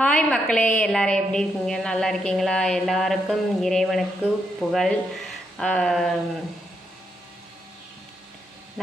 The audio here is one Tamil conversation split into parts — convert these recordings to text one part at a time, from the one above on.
ஹாய் மக்களே. எல்லோரும் எப்படி இருக்கீங்க? நல்லா இருக்கீங்களா? எல்லாருக்கும் இறைவனுக்கு புகழ்.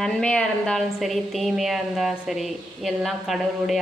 நன்மையாக இருந்தாலும் சரி தீமையாக இருந்தாலும் சரி எல்லாம் கடவுளுடைய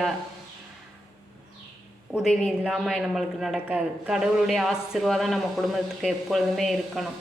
உதவி இல்லாமல் நம்மளுக்கு நடக்காது. கடவுளுடைய ஆசீர்வாதம் நம்ம குடும்பத்துக்கு எப்பொழுதுமே இருக்கணும்.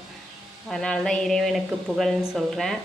அதனால தான் இறைவனுக்கு புகழ்னு சொல்கிறேன்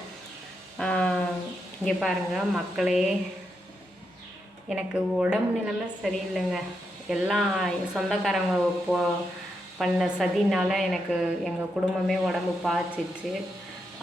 இங்கே பாருங்கள் மக்களே. எனக்கு உடம்பு நிலைமை சரியில்லைங்க. எல்லாம் சொந்தக்காரங்க போ பண்ண சதினால் எனக்கு எங்கள் குடும்பமே உடம்பு பாய்ச்சிச்சு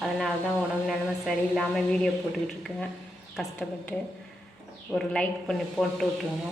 அதனால தான் உடம்பு நிலமை சரியில்லாமல் வீடியோ போட்டுக்கிட்டு இருக்கேன். கஷ்டப்பட்டு ஒரு லைக் பண்ணி போட்டு விட்ருங்க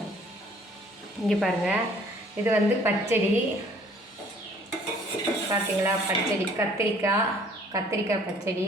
இங்கே பாருங்கள் இது வந்து பச்சடி. பார்த்தீங்களா பச்சடி. கத்திரிக்காய். கத்திரிக்காய் பச்சடி.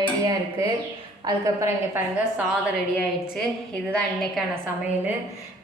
ரெடியாக இருக்குது அதுக்கப்புறம் இங்கே பாருங்கள் சாதம் ரெடி ஆயிடுச்சு. இதுதான் இன்றைக்கான சமையல்.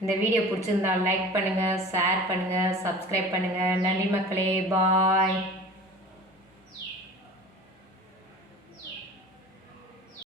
இந்த வீடியோ பிடிச்சிருந்தா லைக் பண்ணுங்கள் ஷேர் பண்ணுங்கள் சப்ஸ்கிரைப் பண்ணுங்கள் நன்றி மக்களே பாய்